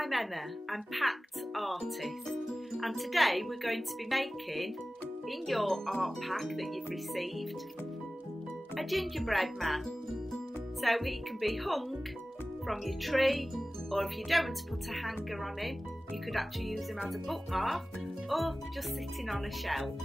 I'm Emma, I'm Pact Artist and today we're going to be making, in your art pack that you've received, a gingerbread man. So he can be hung from your tree or if you don't want to put a hanger on him, you could actually use him as a bookmark or just sitting on a shelf.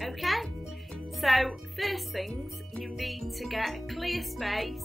Okay? So first things, you need to get a clear space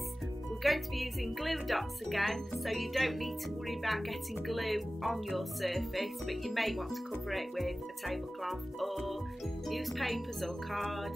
going to be using glue dots again so you don't need to worry about getting glue on your surface but you may want to cover it with a tablecloth or newspapers or card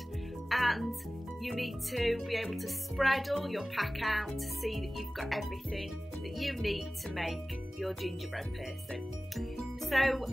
and you need to be able to spread all your pack out to see that you've got everything that you need to make your gingerbread person. So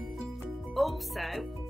also,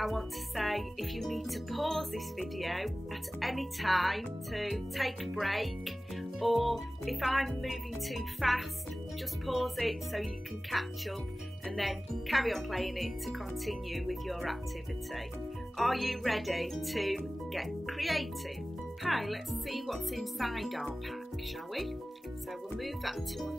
I want to say if you need to pause this video at any time to take a break or if I'm moving too fast just pause it so you can catch up and then carry on playing it to continue with your activity. Are you ready to get creative? Okay, let's see what's inside our pack, shall we? So we'll move that to one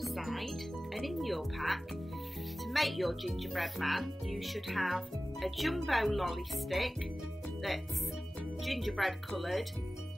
side and in your pack, to make your gingerbread man, you should have a jumbo lolly stick that's gingerbread coloured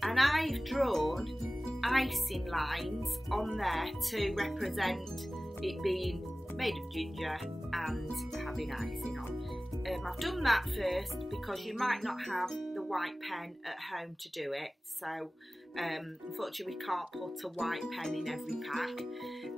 and I've drawn icing lines on there to represent it being made of ginger and having icing on. Um, I've done that first because you might not have the white pen at home to do it so um, unfortunately we can't put a white pen in every pack.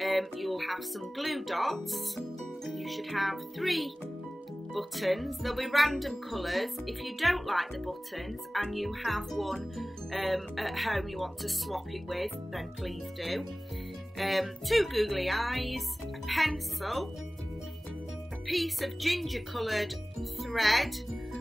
Um, you'll have some glue dots, you should have three buttons. There'll be random colours. If you don't like the buttons and you have one um, at home you want to swap it with, then please do. Um, two googly eyes, a pencil, a piece of ginger coloured thread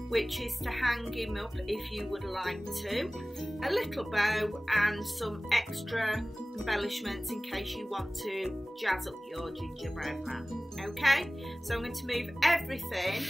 which is to hang him up if you would like to, a little bow and some extra embellishments in case you want to jazz up your gingerbread man. Okay, so I'm going to move everything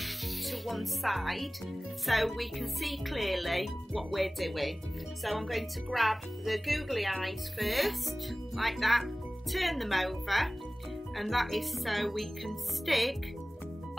to one side so we can see clearly what we're doing. So I'm going to grab the googly eyes first, like that, turn them over, and that is so we can stick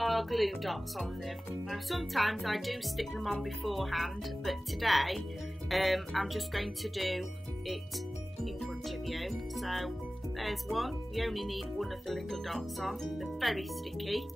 our glue dots on them. Now sometimes I do stick them on beforehand but today um, I'm just going to do it in front of you. So there's one, you only need one of the little dots on, they're very sticky.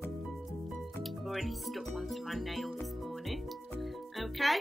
I've already stuck one to my nail this morning. Okay,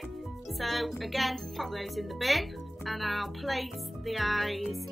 so again pop those in the bin and I'll place the eyes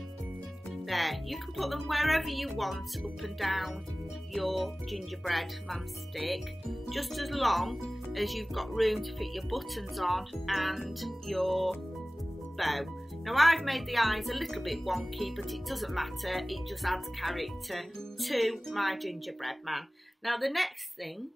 there. You can put them wherever you want up and down your gingerbread man stick just as long as you've got room to fit your buttons on and your bow. Now I've made the eyes a little bit wonky but it doesn't matter, it just adds character to my gingerbread man. Now the next thing,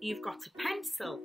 you've got a pencil.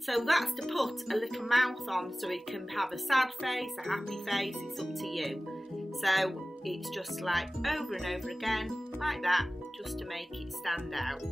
So that's to put a little mouth on so it can have a sad face, a happy face, it's up to you. So it's just like over and over again, like that, just to make it stand out.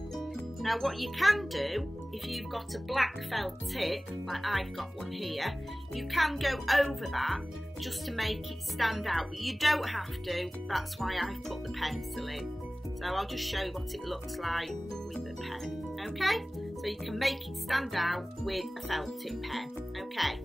Now what you can do, if you've got a black felt tip, like I've got one here, you can go over that just to make it stand out, but you don't have to, that's why I've put the pencil in. So I'll just show you what it looks like with the pen, okay? So you can make it stand out with a felt tip pen, okay?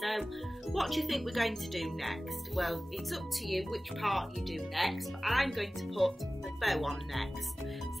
So what do you think we're going to do next? Well, it's up to you which part you do next, but I'm going to put the bow on next.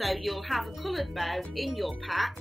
So you'll have a coloured bow in your pack.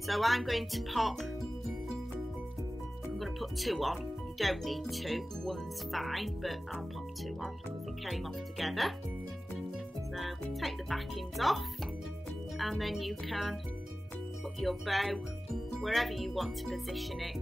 So I'm going to pop, I'm going to put two on. You don't need two, one's fine, but I'll pop two on because they came off together. So take the backings off and then you can put your bow wherever you want to position it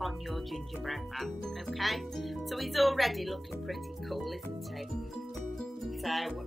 on your gingerbread man, okay? So he's already looking pretty cool, isn't he? So,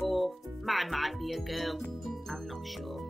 or mine might be a girl, I'm not sure.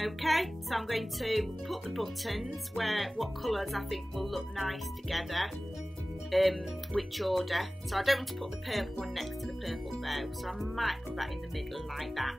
Okay, so I'm going to put the buttons where what colours I think will look nice together, um, which order. So I don't want to put the purple one next to the purple bow, so I might put that in the middle like that.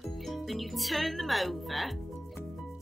Then you turn them over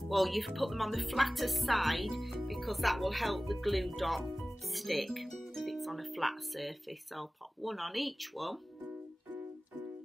well you've put them on the flatter side because that will help the glue dot stick if it's on a flat surface so I'll pop one on each one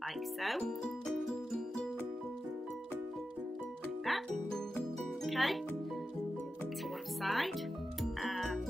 like so like that. Okay, to one side and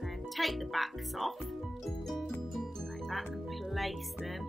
then take the backs off like that and place them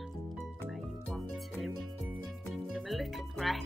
where you want to. Give them a little press.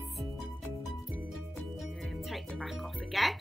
The back off again.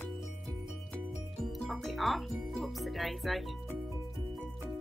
Pop it on. Whoops a daisy.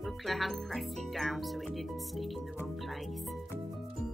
Luckily I had pressing down so it didn't stick in the wrong place.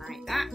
Like that.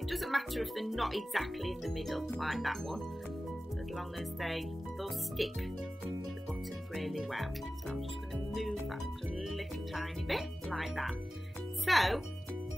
It doesn't matter if they're not exactly in the middle like that one, as long as they they'll stick the bottom really well. So I'm just going to move that a little tiny bit like that. So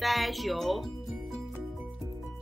there's your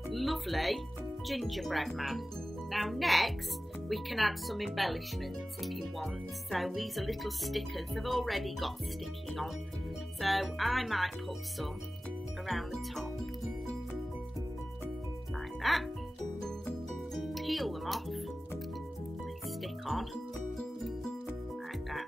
lovely gingerbread man. Now next we can add some embellishments if you want. So these are little stickers, they've already got sticky on. So I might put some around the top like that. Peel them off. They stick on like that.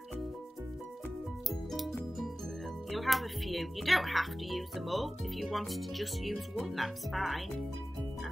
So you'll have a few. You don't have to use them all. If you wanted to just use one, that's fine.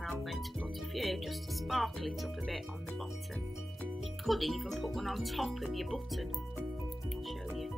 I'm going to put a few just to sparkle it up a bit on the bottom. You could even put one on top of your button. I'll show you.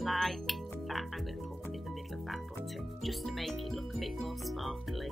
Like that. I'm going to put one in the middle of that button just to make it look a bit more sparkly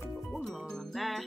put one more on there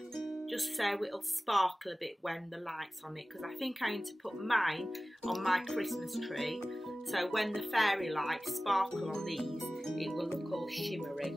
just so it'll sparkle a bit when the light's on it because I think I need to put mine on my Christmas tree so when the fairy lights sparkle on these it will look all shimmery.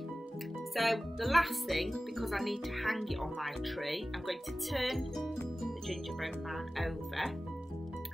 So the last thing, because I need to hang it on my tree, I'm going to turn the gingerbread man over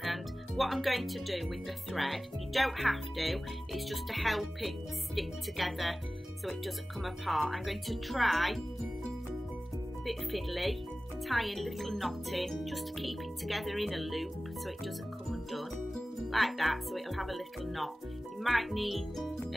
and what I'm going to do with the thread, you don't have to, it's just to help it stick together so it doesn't come apart. I'm going to try a bit fiddly, tie a little knot in just to keep it together in a loop so it doesn't come undone like that so it'll have a little knot. You might need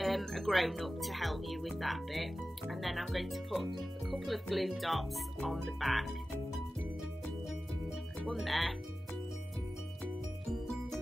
um, a grown up to help you with that bit and then I'm going to put a couple of glue dots on the back. One there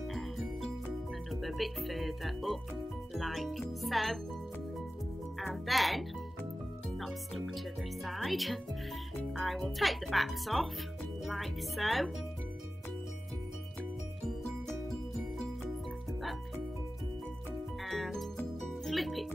and another bit further up like so and then not stuck to the side I will take the backs off like so.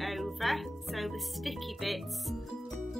Over so the sticky bits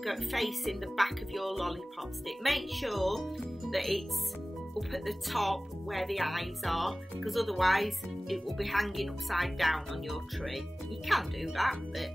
go facing the back of your lollipop stick. Make sure that it's up at the top where the eyes are because otherwise it will be hanging upside down on your tree. You can do that but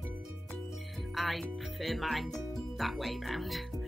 I prefer mine that way round.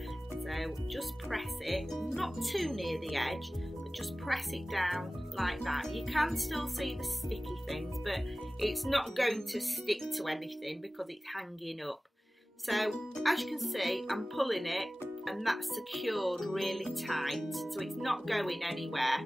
So just press it, not too near the edge, just press it down like that. You can still see the sticky things, but it's not going to stick to anything because it's hanging up. So as you can see, I'm pulling it and that's secured really tight, so it's not going anywhere.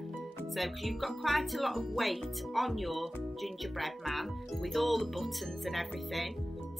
So you've got quite a lot of weight on your gingerbread man with all the buttons and everything.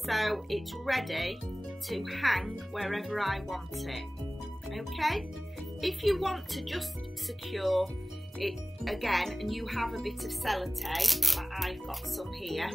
So it's ready to hang wherever I want it okay if you want to just secure it again and you have a bit of sellotape like I've got some here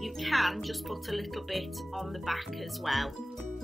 you can just put a little bit on the back as well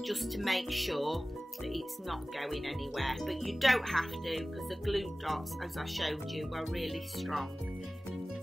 just to make sure that it's not going anywhere. But you don't have to because the glue dots as I showed you are really strong.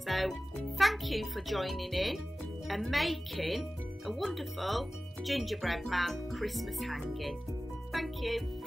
So thank you for joining in and making a wonderful gingerbread man Christmas hanging. Thank you